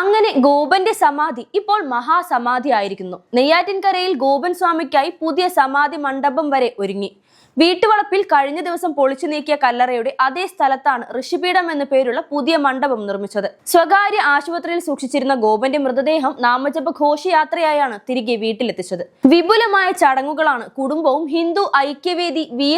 അങ്ങനെ ഗോപന്റെ സമാധി ഇപ്പോൾ മഹാസമാധി ആയിരിക്കുന്നു. നെയ്യാറ്റിൻകരയിൽ ഗോപൻ സ്വാമിക്കായി പുതിയ സമാധി മണ്ഡപം വരെ ഒരുങ്ങി. വീട്ടുവളപ്പിൽ കഴിഞ്ഞ ദിവസം പൊളിച്ചു നീക്കിയ കല്ലറയുടെ അതേ സ്ഥലത്താണ് ഋഷിപീഠം എന്ന പേരുള്ള പുതിയ മണ്ഡപം നിർമ്മിച്ചത്. സ്വകാര്യ ആശുപത്രിയിൽ സൂക്ഷിച്ചിരുന്ന ഗോപന്റെ മൃതദേഹം നാമജപ ഘോഷയാത്രയായാണ് തിരികെ വീട്ടിലെത്തിച്ചത്. വിപുലമായ ചടങ്ങുകളാണ് കുടുംബവും ഹിന്ദു ഐക്യവേദി വി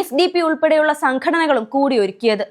ഉൾപ്പെടെയുള്ള സംഘടനകളും കൂടിയൊരുക്കിയത്.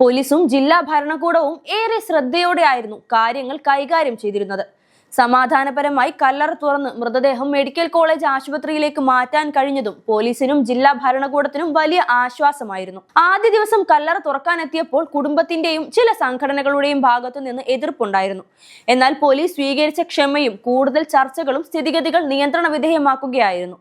പോലീസും ജില്ലാ ഭരണകൂടവും ഏറെ ശ്രദ്ധയോടെയായിരുന്നു കാര്യങ്ങൾ കൈകാര്യം ചെയ്തിരുന്നത്. സമാധാനപരമായി കല്ലറ തുറന്ന് മൃതദേഹം മെഡിക്കൽ കോളേജ് ആശുപത്രിയിലേക്ക് മാറ്റാൻ കഴിഞ്ഞതും പോലീസിനും ജില്ലാ ഭരണകൂടത്തിനും വലിയ ആശ്വാസമായിരുന്നു. ആദ്യ ദിവസം കല്ലറ തുറക്കാനെത്തിയപ്പോൾ കുടുംബത്തിന്റെയും ചില സംഘടനകളുടെയും ഭാഗത്തു നിന്ന് എതിർപ്പുണ്ടായിരുന്നു. എന്നാൽ പോലീസ് സ്വീകരിച്ച ക്ഷമയും കൂടുതൽ ചർച്ചകളും സ്ഥിതിഗതികൾ നിയന്ത്രണ വിധേയമാക്കുകയായിരുന്നു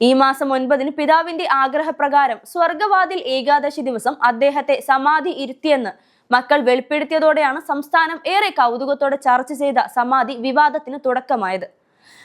ഈ മാസം ഒൻപതിന് പിതാവിന്റെ ആഗ്രഹപ്രകാരം സ്വർഗവാതിൽ ഏകാദശി ദിവസം അദ്ദേഹത്തെ സമാധി ഇരുത്തിയെന്ന് മക്കൾ വെളിപ്പെടുത്തിയതോടെയാണ് സംസ്ഥാനം ഏറെ കൗതുകത്തോടെ ചർച്ച ചെയ്ത സമാധി വിവാദത്തിന് തുടക്കമായത്.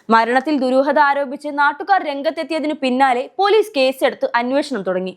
മരണത്തിൽ ദുരൂഹത ആരോപിച്ച് നാട്ടുകാർ രംഗത്തെത്തിയതിനു പിന്നാലെ പോലീസ് കേസെടുത്ത് അന്വേഷണം തുടങ്ങി.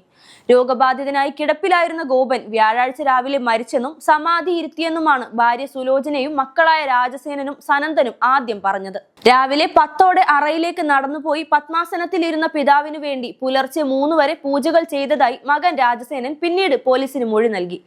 രോഗബാധിതനായി കിടപ്പിലായിരുന്ന ഗോപൻ വ്യാഴാഴ്ച രാവിലെ മരിച്ചെന്നും സമാധി ഇരുത്തിയെന്നുമാണ് ഭാര്യ സുലോചനയും മക്കളായ രാജസേനനും സനന്ദനും ആദ്യം പറഞ്ഞത്. രാവിലെ പത്തോടെ അറയിലേക്ക് നടന്നുപോയി പത്മാസനത്തിലിരുന്ന പിതാവിനു വേണ്ടി പുലർച്ചെ മൂന്ന് വരെ പൂജകൾ ചെയ്തതായി മകൻ രാജസേനൻ പിന്നീട് പോലീസിന് മൊഴി നൽകി.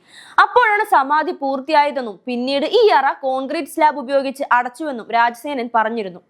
അപ്പോഴാണ് സമാധി പൂർത്തിയായതെന്നും പിന്നീട് ഈ അറ കോൺക്രീറ്റ് സ്ലാബ് ഉപയോഗിച്ച് അടച്ചുവെന്നും രാജസേനൻ പറഞ്ഞിരുന്നു.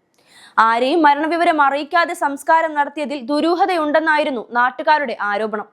ആരെയും മരണവിവരം അറിയിക്കാതെ സംസ്കാരം നടത്തിയതിൽ ദുരൂഹതയുണ്ടെന്നായിരുന്നു നാട്ടുകാരുടെ ആരോപണം.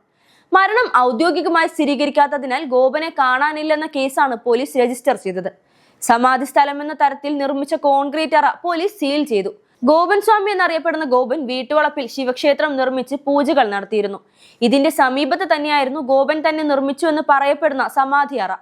മരണം ഔദ്യോഗികമായി സ്ഥിരീകരിക്കാത്തതിനാൽ ഗോപനെ കാണാനില്ലെന്ന കേസാണ് പോലീസ് രജിസ്റ്റർ ചെയ്തത്. സമാധി സ്ഥലം എന്ന തരത്തിൽ നിർമ്മിച്ച കോൺക്രീറ്റ് അറ പോലീസ് സീൽ ചെയ്തു. ഗോപൻ സ്വാമി എന്നറിയപ്പെടുന്ന ഗോപൻ വീട്ടുവളപ്പിൽ ശിവക്ഷേത്രം നിർമ്മിച്ച് പൂജകൾ നടത്തിയിരുന്നു. ഇതിന്റെ സമീപത്ത് തന്നെയായിരുന്നു ഗോപൻ തന്നെ നിർമ്മിച്ചു എന്ന് പറയപ്പെടുന്ന സമാധി അറ.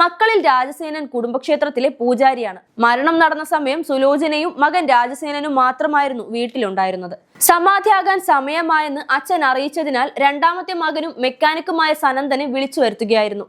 മക്കളിൽ രാജസേനൻ കുടുംബക്ഷേത്രത്തിലെ പൂജാരിയാണ്. മരണം നടന്ന സമയം സുലോചനയും മകൻ രാജസേനനും മാത്രമായിരുന്നു വീട്ടിലുണ്ടായിരുന്നത്. സമാധിയാകാൻ സമയമായെന്ന് അച്ഛൻ അറിയിച്ചതിനാൽ രണ്ടാമത്തെ മകനും മെക്കാനിക്കുമായ സനന്ദനെ വിളിച്ചു വരുത്തുകയായിരുന്നു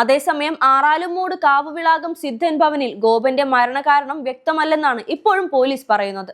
അതേസമയം ആറാലുമൂട് കാവുവിളാകം സിദ്ധൻ ഭവനിൽ ഗോപന്റെ മരണകാരണം വ്യക്തമല്ലെന്നാണ് ഇപ്പോഴും പോലീസ് പറയുന്നത്.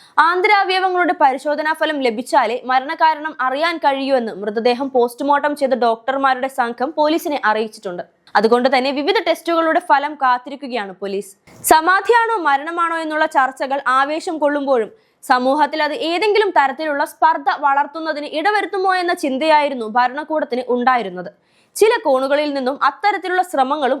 ആന്തരാവയവങ്ങളുടെ പരിശോധനാ ഫലം ലഭിച്ചാലേ മരണകാരണം അറിയാൻ കഴിയൂ എന്ന് മൃതദേഹം പോസ്റ്റ്മോർട്ടം ചെയ്ത ഡോക്ടർമാരുടെ സംഘം പോലീസിനെ അറിയിച്ചിട്ടുണ്ട്. അതുകൊണ്ട് തന്നെ വിവിധ ടെസ്റ്റുകളുടെ ഫലം കാത്തിരിക്കുകയാണ് പോലീസ്. സമാധിയാണോ മരണമാണോ എന്നുള്ള ചർച്ചകൾ ആവേശം കൊള്ളുമ്പോഴും സമൂഹത്തിൽ അത് ഏതെങ്കിലും തരത്തിലുള്ള സ്പർദ്ധ വളർത്തുന്നതിന് ഇടവരുത്തുമോ എന്ന ചിന്തയായിരുന്നു ഭരണകൂടത്തിന് ഉണ്ടായിരുന്നത്. ചില കോണുകളിൽ നിന്നും അത്തരത്തിലുള്ള ശ്രമങ്ങളും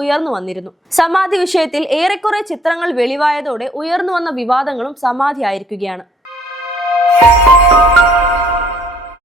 ഉയർന്നു വന്നിരുന്നു. സമാധി വിഷയത്തിൽ ഏറെക്കുറെ ചിത്രങ്ങൾ വെളിവായതോടെ ഉയർന്നു വന്ന വിവാദങ്ങളും സമാധിയായിരിക്കുകയാണ്.